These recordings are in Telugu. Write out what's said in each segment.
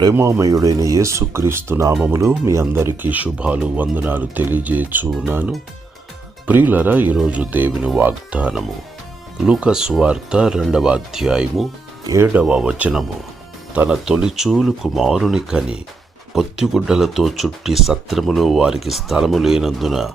ప్రేమామయుడైన యేసుక్రీస్తు నామములో మీ అందరికీ శుభాలు వందనాలు తెలియజేస్తున్నాను ప్రియులరా ఈరోజు దేవుని వాగ్దానము లూకస్ వార్త రెండవ అధ్యాయము ఏడవ వచనము. తన తొలిచూలు కుమారుని కని పొత్తిగుడ్డలతో చుట్టి సత్రములో వారికి స్థలము లేనందున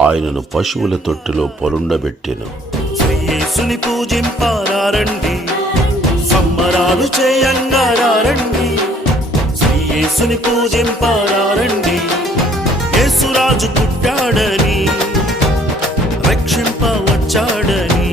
ఆయనను పశువుల తొట్టిలో పొరుండబెట్టెను. పూజింపారండి సంబరాలు చేయంగారండి యేసుని పూజింపారండి యేసురాజు పుట్టాడని రక్షింప వచ్చాడని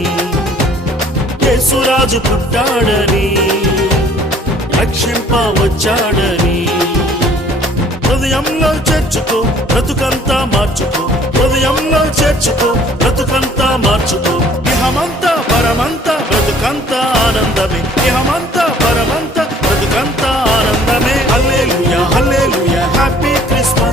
యేసురాజు పుట్టాడని రక్షింప వచ్చాడని హృదయంలో చేర్చుకో బ్రతుకంతా మార్చుకో. హృదయంలో చేర్చుకో బ్రతుకంతా మార్చుకో. ఇహమంతా పరమంతా బ్రతుకంతా ఆనందమే.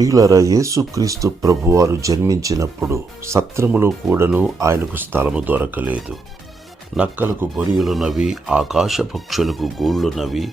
ప్రియులర యేసుక్రీస్తు ప్రభువారు జన్మించినప్పుడు సత్రములో కూడాను ఆయనకు స్థలము దొరకలేదు. నక్కలకు బొరియులున్నవి ఆకాశ పక్షులకు గూళ్ళున్నవి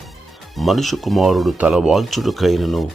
మనుషు కుమారుడు తలవాల్చుడుకైనను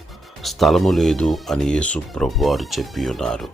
స్థలము లేదు అని యేసు ప్రభువారు చెప్పి ఉన్నారు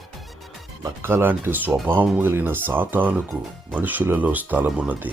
నక్కలాంటి స్వభావం కలిగిన సాతానుకు మనుషులలో స్థలమున్నది.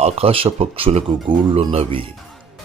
ఆకాశ పక్షులకు గూళ్ళున్నవి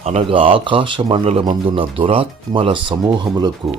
అనగా ఆకాశ మండలమందున్న దురాత్మల సమూహములకు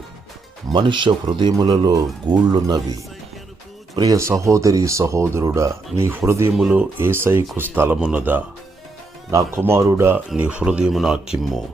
మనుష్య హృదయములలో గూళ్ళున్నవి. ప్రియ సహోదరి సహోదరుడా నీ హృదయములో ఏసైకు స్థలమున్నదా? నా కుమారుడా నీ హృదయము నా కిమ్ము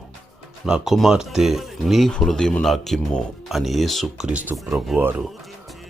నా కుమార్తె నీ హృదయము నా కిమ్ము అని యేసుక్రీస్తు ప్రభువారు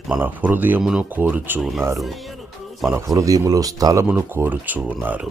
మన హృదయమును కోరుచూ ఉన్నారు. మన హృదయములో స్థలమును కోరుచూ ఉన్నారు.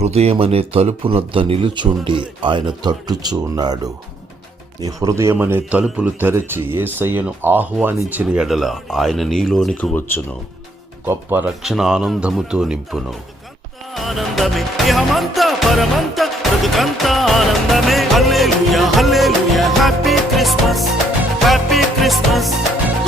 హృదయం అనే తలుపునొద్ద నిలుచుండి ఆయన తట్టుచూ ఉన్నాడు. నీ హృదయం అనే తలుపులు తెరచి ఏసయ్యను ఆహ్వానించిన ఎడల ఆయన నీలోనికి వచ్చును. గొప్ప రక్షణ ఆనందముతో నింపును. ఆనందమే ఇహమంతా పరమంతా బ్రతుకంతా ఆనందమే. Hallelujah hallelujah happy Christmas happy Christmas.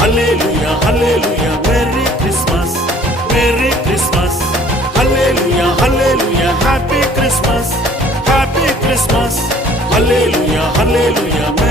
Hallelujah hallelujah merry Christmas merry Christmas. Hallelujah hallelujah happy Christmas happy Christmas. Hallelujah hallelujah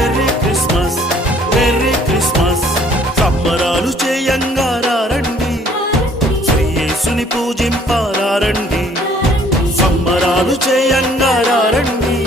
సంబరాలు చేయంగారండి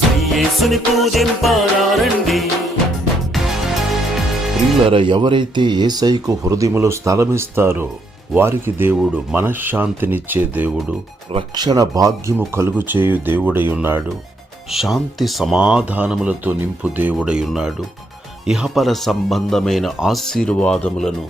శ్రీయేసుని పూజింపారండి ప్రియులర ఎవరైతే ఏసైకు హృదయములో స్థలమిస్తారో వారికి దేవుడు మనశ్శాంతినిచ్చే దేవుడు రక్షణ భాగ్యము కలుగు చేయు దేవుడై ఉన్నాడు శాంతి సమాధానములతో నింపు దేవుడై ఉన్నాడు ఇహపర సంబంధమైన ఆశీర్వాదములను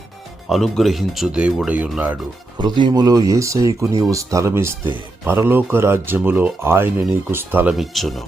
అనుగ్రహించు దేవుడై ఉన్నాడు హృదయములో ఏసైకు నీవు స్థలమిస్తే పరలోక రాజ్యములో ఆయన నీకు స్థలమిచ్చును.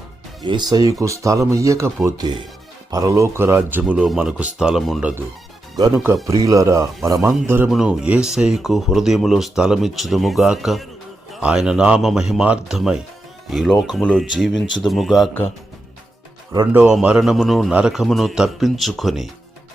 ఏసైకు స్థలమియ్యకపోతే పరలోక రాజ్యములో మనకు స్థలం ఉండదు గనుక ప్రియులరా మనమందరమును ఏసైకు హృదయములో స్థలమిచ్చుదముగాక ఆయన నామ మహిమార్థమై ఈ లోకములో జీవించుదముగాక రెండవ మరణమును నరకమును తప్పించుకొని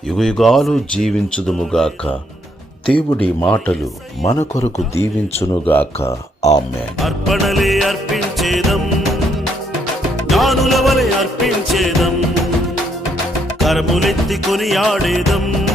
యుగయుగాలు జీవించుదుముగాక. దేవుడి మాటలు మన కొరకు దీవించునుగాక. ఆమె అర్పణలే అర్పించేదం. జ్ఞానుల వలె అర్పించేదం. కరములెత్తి కొనియాడేదం.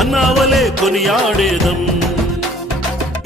అన్నావలే కొనియాడేదం.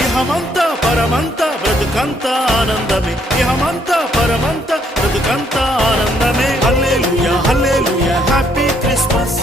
ఇహమంతా పరమంతా బ్రతుకంత ఆనందమే. ఇహమంతా పరమంతా బ్రతుకంత ఆనందమే. Hallelujah hallelujah happy Christmas.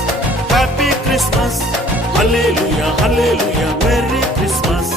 Happy Christmas hallelujah hallelujah merry Christmas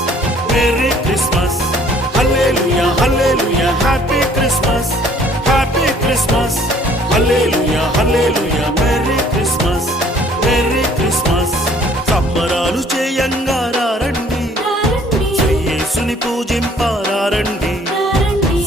merry Christmas hallelujah hallelujah happy Christmas happy Christmas hallelujah hallelujah merry Christmas merry Christmas సంబరాలు చేయంగారండి యేసుని పూజింపారండి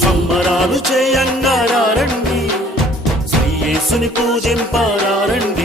సంబరాలు చేయంగారండి యేసుని పూజింపారండి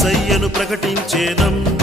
ఏసయ్యను ప్రకటించేదం.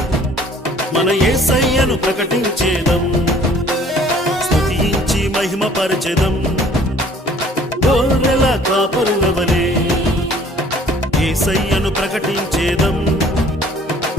మన ఏసయ్యను ప్రకటించేదం. స్తుతించి మహిమపరచెదం. గోరెల కాపరులవలే ఏసయ్యను ప్రకటించేదం.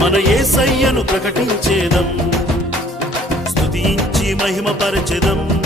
మన ఏసయ్యను ప్రకటించేదం. స్తుతించి మహిమపరచెదం.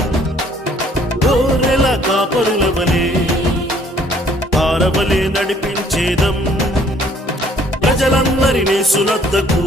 గోరెల కాపరులవలే పారవలే నడిపించేదం. ప్రజలందరినీ సునద్దకు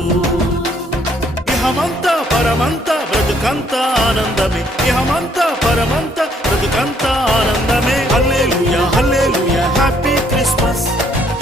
ఇహమంతా పరమంతా బ్రతుకంత ఆనందమే. ఇహమంతా పరమంతా బ్రతుకంత ఆనందమే. Hallelujah hallelujah happy Christmas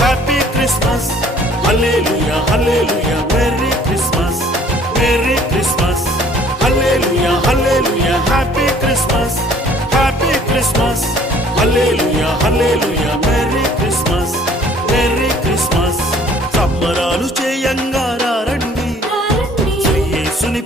happy Christmas. Hallelujah hallelujah merry Christmas merry Christmas. Hallelujah hallelujah happy Christmas happy Christmas. Hallelujah hallelujah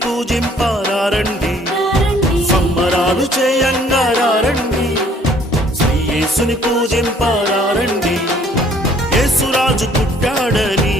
పూజింపారండి సంబరాలు చేయంగా రండి శ్రీ యేసుని పూజింపారండి యేసురాజు పుట్టాడని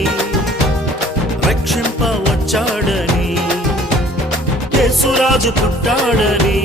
రక్షింప వచ్చాడని యేసురాజు పుట్టాడని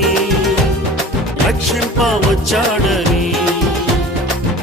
రక్షింప వచ్చాడని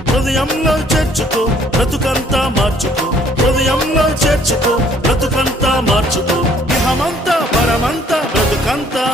హృదయంలో చేర్చుకో బ్రతుకంతా మార్చుకో. హృదయంలో చేర్చుకో బ్రతుకంతా మార్చుకో. ఇహమంతా ప్రాణమంతా బ్రతుకంతా.